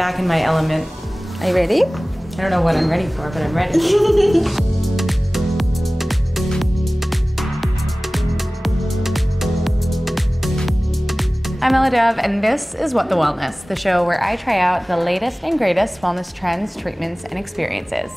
back in my element. Are you ready? I don't know what I'm ready for, but I'm ready. I'm Ella Dove, and this is What the Wellness, the show where I try out the latest and greatest wellness trends, treatments, and experiences.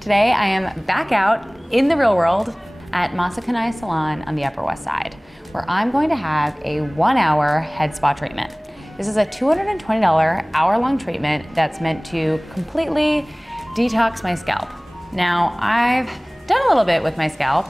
Today, I am back out in the real world at Masa Kanai Salon on the Upper West Side, where I'm going to have a one hour head spa treatment. This is a $220 hour long treatment that's meant to completely detox my scalp. Now, I've done a little bit with my scalp,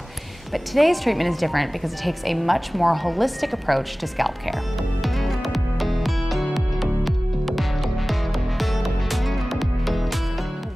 but today's treatment is different because it takes a much more holistic approach to scalp care.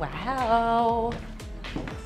Wow,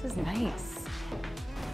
this is nice.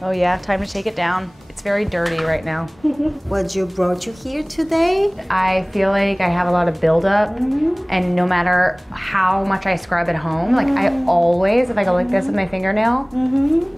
Oh yeah, time to take it down. It's very dirty right now. What you brought you here today? I feel like I have a lot of buildup, mm-hmm. and no matter how much I scrub at home, like I mm-hmm. always, if I go like this with my fingernail, mm-hmm.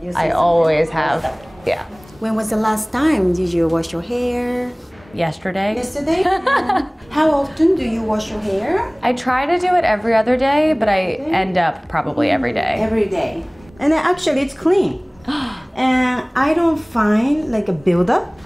You I always have, yeah. When was the last time did you wash your hair? Yesterday, Yesterday? How often do you wash your hair? I try to do it every other day, but I end up probably every day. Every day. And then actually it's clean. and I don't find like a buildup.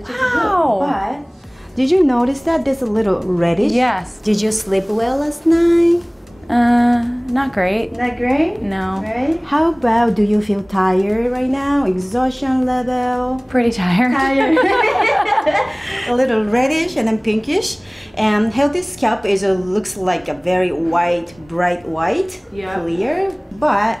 Wow. But did you notice that there's a little reddish? Yes. Did you sleep well last night? Uh, not great. Not great? No. Right? How about do you feel tired right now? Exhaustion level? Pretty tired. Tired. a little reddish and then pinkish. And healthy scalp is a, looks like a very white, bright white, Yeah. clear. But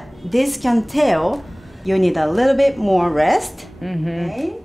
this can tell you need a little bit more rest. Mm-hmm.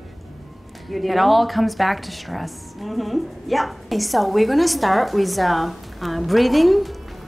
You It all comes back to stress. yeah. Okay, so we're gonna start with uh, uh, breathing,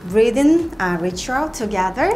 breathing uh, ritual together.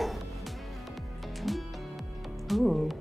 Ooh.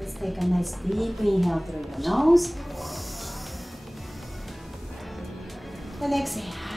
Let's take a nice deep inhale through your nose. And exhale.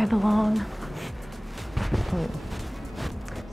I belong.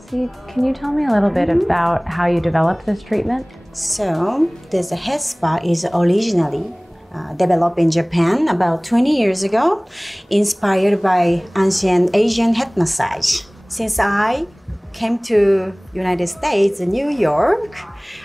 See, can you tell me a little bit about how you developed this treatment? So, this head spa is originally uh, developed in Japan about 20 years ago, inspired by ancient Asian head massage. Since I came to United States, New York,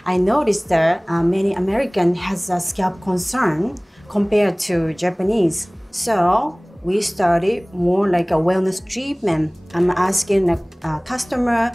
I noticed that uh, many American has a scalp concern compared to Japanese. So we started more like a wellness treatment. I'm asking a, uh, customer,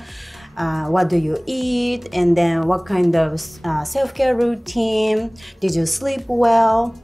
uh, what do you eat, and then what kind of uh, self-care routine? Did you sleep well?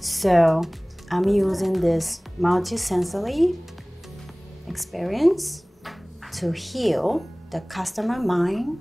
So I'm using this multi-sensory experience to heal the customer mind.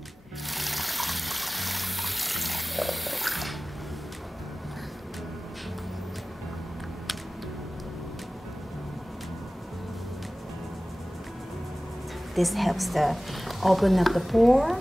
This helps to open up the pore.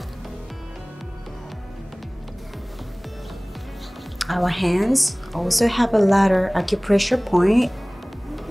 Our hands also have a ladder acupressure point.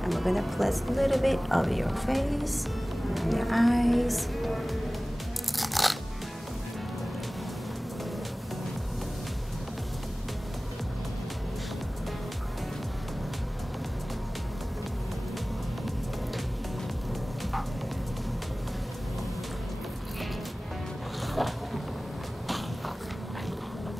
And we're gonna place a little bit of your face, your eyes.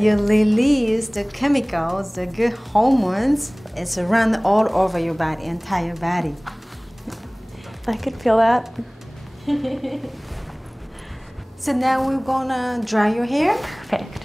You release the chemicals, the good hormones. It's run all over your body, entire body. I could feel that. So now we're gonna dry your hair. Perfect.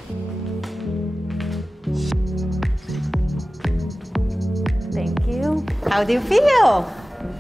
Thank you. How do you feel?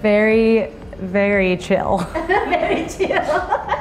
Very, very chill. Very chill.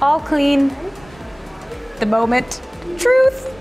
All clean. The moment. Truth.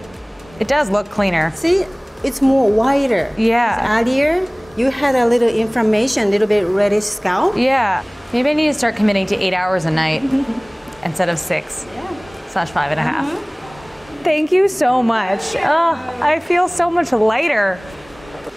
It does look cleaner. See, it's more wider. Yeah. Earlier, you had a little inflammation, a little bit reddish scalp. Yeah. Maybe I need to start committing to eight hours a night instead of six yeah. slash five and a half. Uh-huh. Thank you so much. Oh, I feel so much lighter.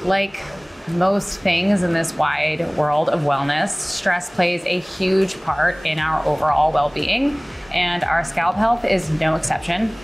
Like most things in this wide world of wellness, stress plays a huge part in our overall well being, and our scalp health is no exception.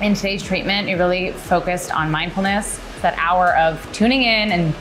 In today's treatment, it really focused on mindfulness. That hour of tuning in and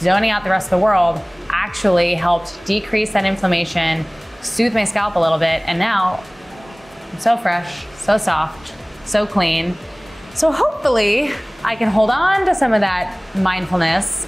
zoning out the rest of the world actually helped decrease that inflammation, soothe my scalp a little bit, and now I'm so fresh, so soft, so clean. So hopefully, I can hold on to some of that mindfulness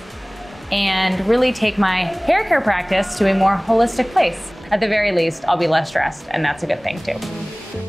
and really take my hair care practice to a more holistic place. At the very least, I'll be less stressed, and that's a good thing too.